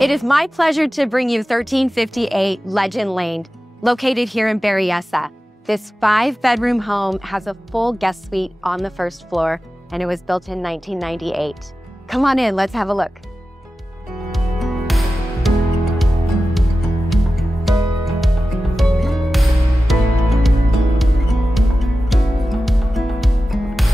It is my pleasure to bring you 1358 Legend Lane, located here in Berryessa. This five bedroom home has a full guest suite on the first floor, and it was built in 1998. Come on in, let's have a look.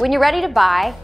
When you're ready to buy,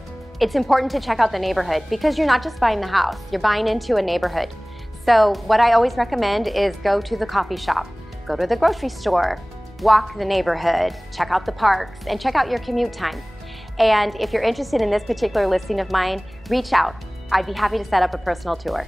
it's important to check out the neighborhood because you're not just buying the house, you're buying into a neighborhood. So what I always recommend is go to the coffee shop, go to the grocery store, walk the neighborhood, check out the parks, and check out your commute time. And if you're interested in this particular listing of mine, reach out. I'd be happy to set up a personal tour.